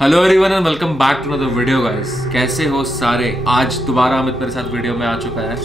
Hello everyone and welcome back to another video guys कैसे हो सारे? आज दोबारा अमित मेरे साथ वीडियो में आ चुका है।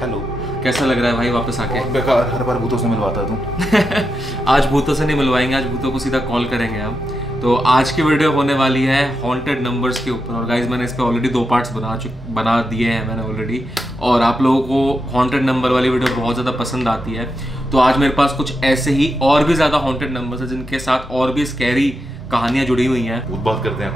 हेलो कैसा लग रहा है भाई वापस आके? बेकार हर बार भूतों से मिलवाता तू आज भूतों से नहीं मिलवाएँगे आज भूतों को सीधा कॉल करेंगे हम। तो आज की वीडियो होने वाली है हॉन्टेड नंबर्स के ऊपर। और गाइज़ मैंने इस पर ऑलरेडी दो पार्ट्स बना चुक बना दिए हैं मैंने ऑलरेडी और आप लोगों को हॉन्टेड नंबर वाली वीडियो बहुत ज़्यादा पसंद आती है। तो आज मेरे पास कुछ ऐसे ही और भी ज़्यादा हॉन्टेड नंबर्स हैं जिनके साथ और भी स्कैरी कहानियाँ जुड़ी हुई हैं। भूत बात करते हैं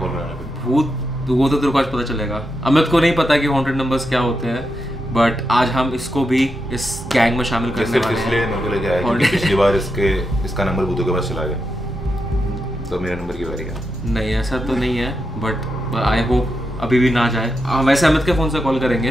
कॉल बनाने पे भूत वो तो तेरे को आज पता चलेगा। अमित को नहीं पता कि हॉन्टेड नंबर्स क्या होते हैं बट आज हम इसको भी इस गैंग में शामिल करने वाले हैं। मेरे को लेके आया क्योंकि पिछली बार इसके इसका नंबर भूतों के पास चला गया। तो मेरा नंबर की बारी है। नहीं ऐसा तो नहीं है बट आई होप अभी भी ना जाए। हम वैसे अमित के फ़ोन से कॉल करेंगे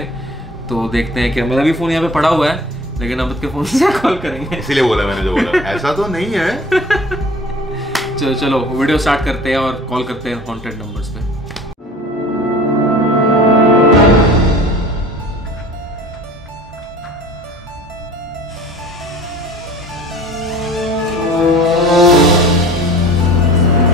तो देखते हैं कि मेरा भी फ़ोन यहाँ पे पड़ा हुआ है लेकिन अमित के फ़ोन से कॉल करेंगे। इसीलिए बोला मैंने जो बोला। ऐसा तो नहीं है। चलो वीडियो स्टार्ट करते हैं और कॉल करते हैं हॉन्टेड नंबर्स पे।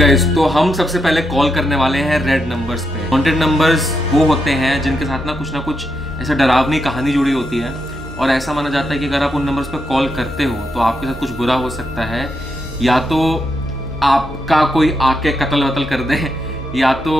गाइस तो हम सबसे पहले कॉल करने वाले हैं रेड नंबर्स पे। हॉन्टेड नंबर्स वो होते हैं जिनके साथ ना कुछ ना कुछ ऐसा डरावनी कहानी जुड़ी होती है। और ऐसा माना जाता है कि अगर आप उन नंबर्स पे कॉल करते हो तो आपके साथ कुछ बुरा हो सकता है। या तो आपका कोई आके कत्ल वतल कर दे या तो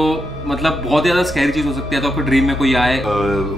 मतलब बहुत ज़्यादा स्कैरी चीज़ हो सकती है तो आपके ड्रीम में कोई आए।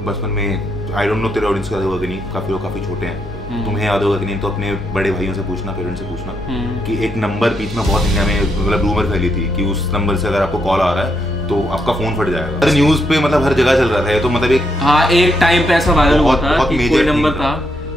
बचपन में आई डोंट नो तेरे ऑडियंस को याद होगा कि नहीं काफ़ी लोग काफ़ी छोटे हैं। तुम्हें याद होगा कि नहीं तो अपने बड़े भाइयों से पूछना पेरेंट्स से पूछना हम्म, कि एक नंबर बीच में बहुत इंडिया में मतलब रूमर फैली थी कि उस नंबर से अगर आपको कॉल आ रहा है तो आपका फ़ोन फट जाएगा। हर न्यूज़ पे मतलब हर जगह चल रहा था ये तो मतलब एक हाँ एक टाइम पे ऐसा वायरल हुआ था कि कोई नंबर था।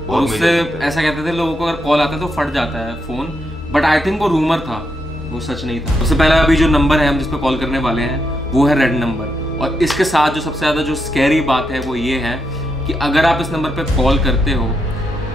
और उससे। ऐसा कहते थे लोगों को अगर कॉल आता है तो फट जाता है फ़ोन बट आई थिंक वो रूमर था वो सच नहीं था। उससे पहले अभी जो नंबर है हम जिस पे कॉल करने वाले हैं वो है रेड नंबर और इसके साथ जो सबसे ज़्यादा जो स्कैरी बात है वो ये है कि अगर आप इस नंबर पे कॉल करते हो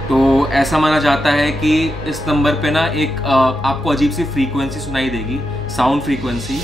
तो ऐसा माना जाता है कि इस नंबर पे ना एक अ, आपको अजीब सी फ्रीक्वेंसी सुनाई देगी साउंड फ्रीक्वेंसी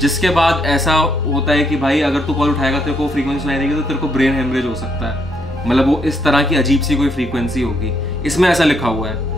जिसके बाद ऐसा होता है कि भाई अगर तू कॉल उठाएगा तेरे को फ्रीक्वेंसी सुनाई देगी तो तेरे को ब्रेन हेमरेज हो सकता है। मतलब वो इस तरह की अजीब सी कोई फ्रीक्वेंसी होगी। इसमें ऐसा लिखा हुआ है।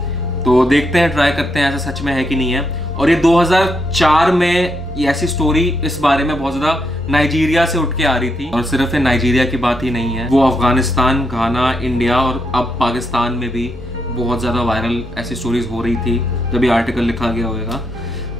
तो देखते हैं ट्राई करते हैं, ऐसा सच में है कि नहीं है। और ये 2004 में ये ऐसी स्टोरी इस बारे में बहुत ज़्यादा नाइजीरिया से उठ के आ रही थी। और सिर्फ़ नाइजीरिया की बात ही नहीं है। वो अफ़गानिस्तान, घाना इंडिया और अब पाकिस्तान में भी बहुत ज़्यादा वायरल ऐसी स्टोरीज हो रही थी। जब ये आर्टिकल लिखा गया होगा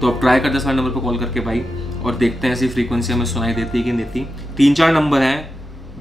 तो अब ट्राई करते हैं नंबर पर कॉल करके भाई। और देखते हैं ऐसी फ्रीक्वेंसी हमें सुनाई देती है कि नहीं देती। तीन चार नंबर हैं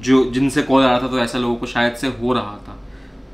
जो जिनसे कॉल आ रहा था तो ऐसा लोगों को शायद से हो रहा था।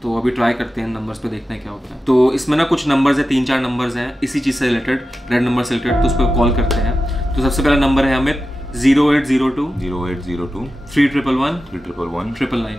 तो अभी ट्राई करते हैं नंबर्स पे देखते हैं क्या होता है। तो इसमें ना कुछ नंबर्स है तीन चार नंबर्स हैं इसी चीज़ से रिलेटेड रेड नंबर से रिलेटेड तो उस पर कॉल करते हैं। तो सबसे पहला नंबर है Amit zero eight zero two zero eight zero two three triple one three triple one triple nine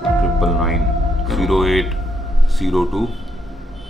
triple nine zero eight zero two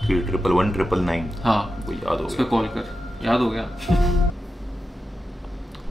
three triple one triple nine हाँ। वो याद हो उस पर कॉल कर। याद हो गया।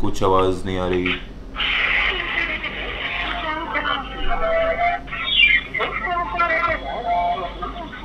कुछ आवाज़ नहीं आ रही।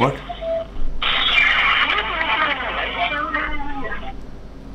व्हाट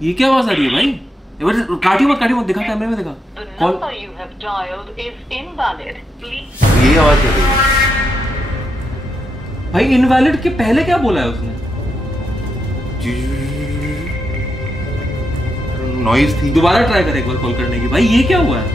ये क्या आवाज़ आ रही है भाई? एक बार काटियो मत काटियो मत दिखा कैमरे में दिखा। Call you have dialed is invalid. Please ये आवाज़ क्या है भाई इनवैलिड के पहले क्या बोला है उसने? नॉइज़ थी। दोबारा ट्राई कर एक बार कॉल करने की। भाई ये क्या हुआ है?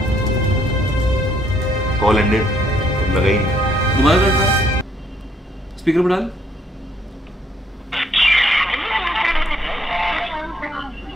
कॉल एंडेड लगा ही नहीं। दोबारा कर स्पीकर पर डाल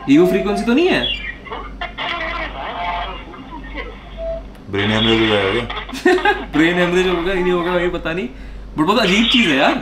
ये वो फ्रीक्वेंसी तो नहीं है? ब्रेन हेमरेज हो जाएगा ब्रेन हेमरेज होगा ही नहीं होगा ये पता नहीं। बट बहुत अजीब चीज़ है यार.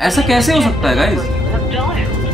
ऐसा कैसे हो सकता है गाइस You have dialed.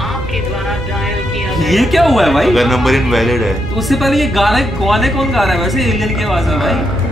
आपके द्वारा डायल किया गया। ये क्या हुआ है भाई? अगर नंबर इनवैलिड है। तो उससे पहले ये गाना गाने कौन गा रहा है? वैसे एलियन की आवाज़ है भाई।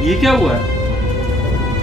ये क्या हुआ है?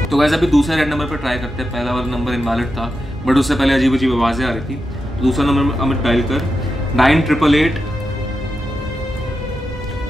तो वैसे अभी दूसरे रेड नंबर पर ट्राई करते हैं। पहला वाला नंबर इनवैलिड था बट उससे पहले अजीब अजीब आवाज़ें आ रही थी। तो दूसरा नंबर अमित डायल कर। Nine triple eight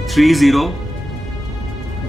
three zero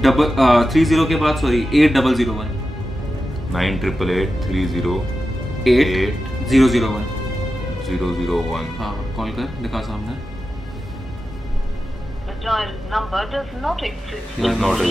double three zero के बाद sorry eight double zero one nine triple eight three zero eight eight zero zero one zero zero one हाँ कॉल कर दिखा सामने।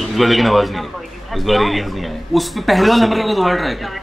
इस बार लेकिन आवाज़ नहीं आई। इस बार एलियंस नहीं आए। उस पे पहले वाला नंबर का दोबारा ट्राई कर।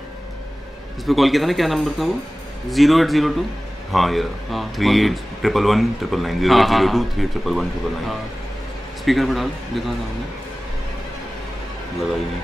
इस पे कॉल किया था ना क्या नंबर था वो? ज़ीरो एट ज़ीरो टू हाँ ये हाँ, थ्री कौन- triple one triple nine zero हाँ, एट ज़ीरो हाँ, two three triple one triple nine हाँ। स्पीकर पे डाल दिखा था हमने। लगा ही नहीं।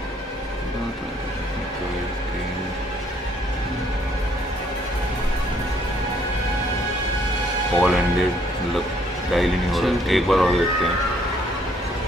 कॉल एंडेड मतलब डायल ही नहीं हो रहा एक बार और देखते हैं।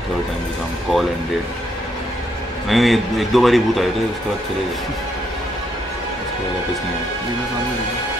थर्ड टाइम भी काम कॉल एंडेड नहीं नहीं एक दो बार ही भूत आए थे उसके बाद चले गए। उसके बाद वापस नहीं आए।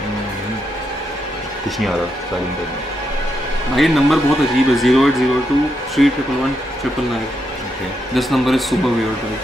हम्म, कुछ नहीं आ रहा साइलेंट करना भाई नंबर बहुत अजीब है zero eight zero two three triple one triple nine okay this number is super weird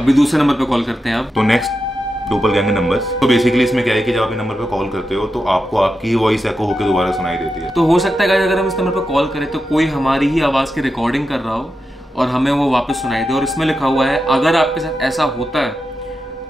अभी दूसरे नंबर पे कॉल करते हैं आप। तो नेक्स्ट डोपल गैंग नंबर्स तो बेसिकली इसमें क्या है कि जब आप नंबर पे कॉल करते हो तो आपको आपकी वॉइस एको होकर दोबारा सुनाई देती है। तो हो सकता है अगर हम इस नंबर पर कॉल करें तो कोई हमारी ही आवाज़ की रिकॉर्डिंग कर रहा हो और हमें वो वापस सुनाई दे। और इसमें लिखा हुआ है अगर आपके साथ ऐसा होता है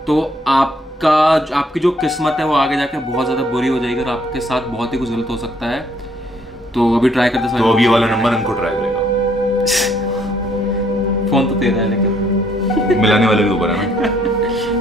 तो आपका आपकी जो किस्मत है वो आगे जाके बहुत ज़्यादा बुरी हो जाएगी और आपके साथ बहुत ही कुछ गलत हो सकता है। तो अभी ट्राई करते तो समय ये वाला नंबर हमको ट्राई करेगा। फ़ोन तो तेरा है लेकिन। मिलाने वाले भी ऊपर है ना।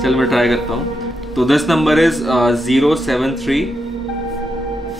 चल, मैं ट्राई करता हूँ। तो this number is zero seven three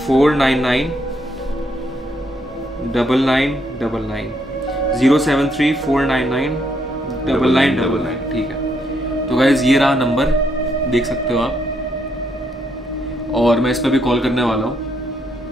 four nine nine double nine double nine zero seven three four nine nine double nine double nine ठीक है। तो गाइज़ ये रहा नंबर देख सकते हो आप। और मैं इस पर भी कॉल करने वाला हूँ।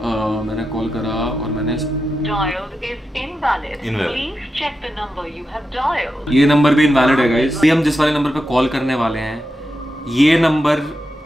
मैंने कॉल करा और मैंने इस- Dialed is invalid. Invalid. Please check the number you have dialed. ये नंबर भी इनवैलिड है गाइस हम जिस वाले नंबर पे कॉल करने वाले हैं ये नंबर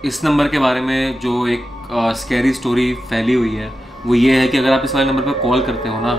इस नंबर के बारे में जो एक स्कैरी स्टोरी फैली हुई है वो ये है कि अगर आप इस वाले नंबर पे कॉल करते हो ना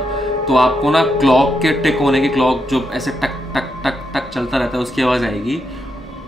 तो आपको ना क्लॉक के टिक होने की क्लॉक जो ऐसे टक टक टक टक चलता रहता है उसकी आवाज़ आएगी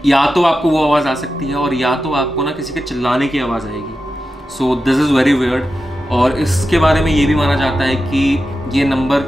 या तो आपको वो आवाज़ आ सकती है और या तो आपको ना किसी के चिल्लाने की आवाज़ आएगी so this is very weird और इसके बारे में ये भी माना जाता है कि ये नंबर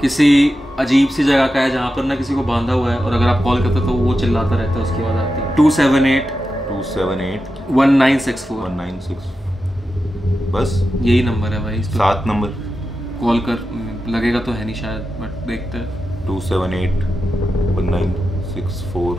किसी अजीब सी जगह का है जहाँ पर ना किसी को बांधा हुआ है और अगर आप कॉल करते हो तो वो चिल्लाता रहता है उसकी आवाज़ आती है। Two seven eight two seven eight one nine six four one nine six बस? यही नंबर है भाई इस सात नंबर। कॉल कर लगेगा तो है नहीं शायद बट देखते हैं। Two seven eight one nine six four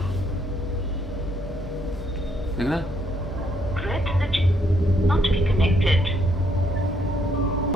देख रहा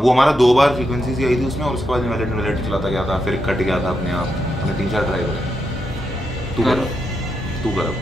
वो हमारा दो बार फ्रीक्वेंसी सी आई थी उसमें और उसके बाद इनवैलिड इनवैलिड चलाता गया था फिर कट गया था अपने आप। हमने तीन चार ट्राई करे। तू कर। तू कर।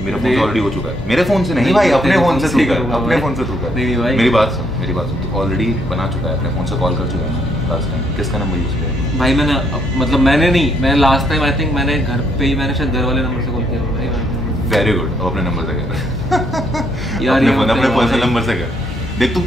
मेरा फ़ोन ऑलरेडी हो चुका है। मेरे फ़ोन से नहीं भाई अपने फ़ोन से तू कर। अपने फ़ोन से तू कर। नहीं, भाई। मेरी बात सुन मेरी बात सुन। तू ऑलरेडी बना चुका है अपने फ़ोन से कॉल कर चुका है लास्ट टाइम किसका नंबर यूज़ किया भाई मैंने मतलब मैंने नहीं मैं लास्ट टाइम आई थिंक मैंने घर पे ही मैंने शायद घर वाले नंबर से कॉल किया था भाई। वेरी गुड अपने नंबर से कर। यार अपने पर्सनल नंबर से कर। देख तू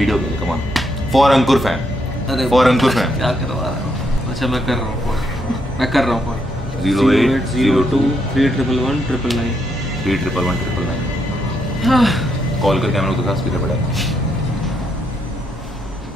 वीडियो के come on for Ankur fan अरे फॉर अंकुर फ़ैन क्या करवा रहा हूँ? अच्छा मैं कर रहा हूँ कॉल मैं कर रहा हूँ call Zero eight zero two three triple one triple nine three triple one triple nine call करके हम लोग तो स्पीकर पड़ा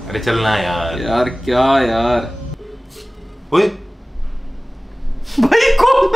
अरे चलना यार। यार क्या यार? ओए। भाई कौन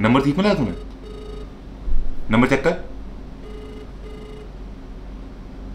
नंबर ठीक मिला तूने? नंबर चेक कर।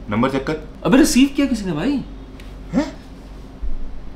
नंबर चेक कर। अबे रिसीव किया किसी ने भाई? हैं?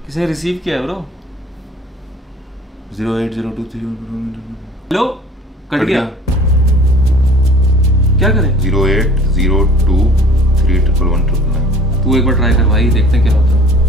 किसी ने रिसीव किया है bro zero eight zero two three. Hello cut गया। क्या करें? Zero eight zero two three triple one triple nine. तू एक बार ट्राई कर भाई देखते हैं क्या होता है।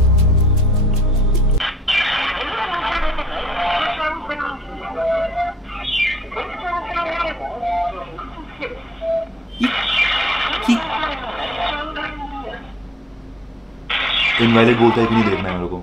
इनवैलिड बोलता है कि नहीं देखना है मेरे को।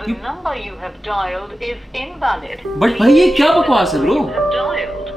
The number you have dialed is invalid. But भाई ये क्या बकवास है ब्रो You have dialed.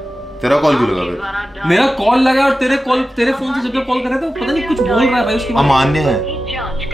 तेरा कॉल क्यों लगा फिर? मेरा कॉल लगा और तेरे कॉल तेरे फ़ोन से जब कॉल कर रहा था पता नहीं कुछ बोल रहा है भाई उसके अमान्य है।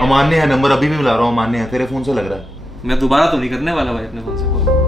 अमान्य है नंबर अभी भी मिला रहा हूँ अमान्य है। तेरे फ़ोन से लग रहा है। मैं दोबारा तो नहीं करने वाला भाई अपने फ़ोन से कॉल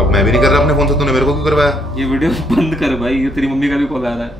अब मैं भी नहीं कर रहा अपने फ़ोन से तूने मेरे को क्यों करवाया? ये वीडियो बंद कर भाई ये तेरी मम्मी का भी कॉल आ रहा है।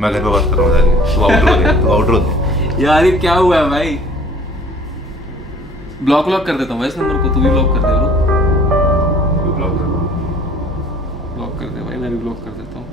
मैं घर पे बात कर रहा हूँ तू आउटरो दे तू आउटरो दे। यार ये क्या हुआ है भाई? ब्लॉक ब्लॉक कर देता हूँ इस नंबर को तू भी ब्लॉक कर दे ब्रो ब्लॉक कर? ब्लॉक कर दे भाई मैं भी ब्लॉक कर देता हूँ.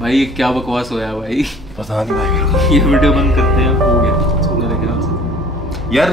भाई ये क्या बकवास होया भाई? पता नहीं भाई मेरे को। ये वीडियो बंद करते हैं हो गया. मेरे ख्याल से यार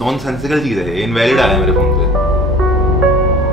नॉन सेंसिकल चीज़ है इनवैलिड आया मेरे फ़ोन पे।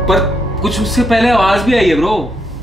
पर कुछ उससे पहले आवाज़ भी आई है ब्रो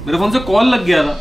मेरे फ़ोन से कॉल लग गया था.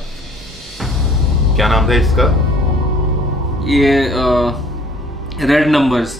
क्या नाम था इसका? ये रेड नंबर्स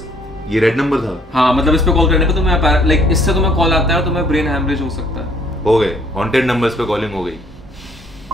ये रेड नंबर था? हाँ मतलब इस पे कॉल करने पे तो मैं लाइक इससे तो मैं कॉल आता है तो मैं ब्रेन हैमरेज हो सकता है। हो गए। हॉन्टेड नंबर्स पे कॉलिंग हो गई।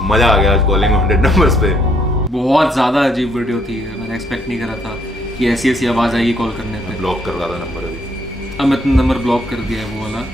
मज़ा आ गया आज कॉलिंग हॉन्टेड नंबर्स पे। बहुत ज़्यादा अजीब वीडियो थी मैंने एक्सपेक्ट नहीं करा था कि ऐसी ऐसी आवाज़ आएगी कॉल करने पे। ब्लॉक कर रहा था नंबर अभी। अब मैं नंबर ब्लॉक कर दिया है वो वाला।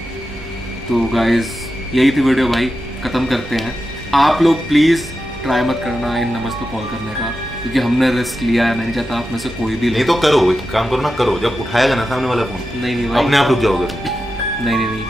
तो गाइस यही थी वीडियो भाई। खत्म करते हैं। आप लोग प्लीज़ ट्राई मत करना इन नंबर्स पे कॉल करने का क्योंकि हमने रिस्क लिया है मैं नहीं चाहता आप में से कोई भी नहीं तो करो एक काम करो ना करो। जब उठाएगा ना सामने वाला फ़ोन नहीं नहीं भाई। अपने आप रुक जाओगे। नहीं नहीं नहीं।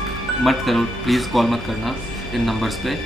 मत करो प्लीज़ कॉल मत करना इन नंबर्स पे।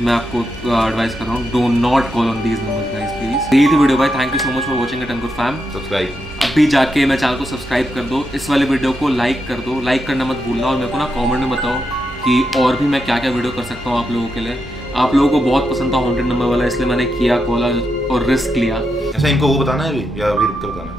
मैं आपको एडवाइस कर रहा हूँ do not call on these numbers guys please यही थी वीडियो भाई thank you so much for watching it Ankur fam subscribe अभी जाके मैं चैनल को सब्सक्राइब कर दो इस वाले वीडियो को लाइक कर दो। लाइक करना मत भूलना और मेरे को ना कमेंट में बताओ कि और भी मैं क्या क्या वीडियो कर सकता हूँ आप लोगों के लिए। आप लोगों को बहुत पसंद था हॉन्टेड नंबर वाला इसलिए मैंने किया कॉल और रिस्क लिया। अच्छा इनको वो बताना है अभी? या अभी रुक के बताना है?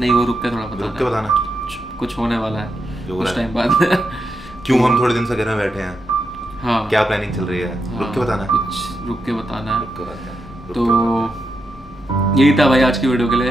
नहीं वो रुक के थोड़ा बताना रुक के बताना है। कुछ होने वाला है। कुछ टाइम बाद। क्यों हम थोड़े दिन से घर में बैठे हैं? हाँ। क्या प्लानिंग चल रही है? रुक के हाँ, बताना है। कुछ रुक के बताना है। है। तो यही था भाई आज की वीडियो के लिए।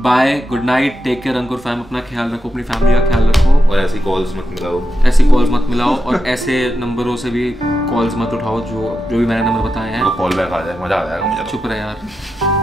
Bye good night take care Ankur fam अपना ख्याल रखो अपनी फैमिली का ख्याल रखो। और ऐसी कॉल्स मत मिलाओ। ऐसी कॉल्स मत मिलाओ और ऐसे नंबरों से भी कॉल्स मत उठाओ जो जो भी मैंने नंबर बताए हैं। कॉल बैक आ जाए मज़ा आ जाएगा मुझे तो। चुप रहे यार।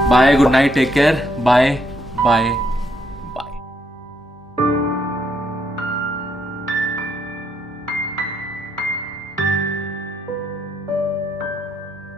Bye good night take care bye bye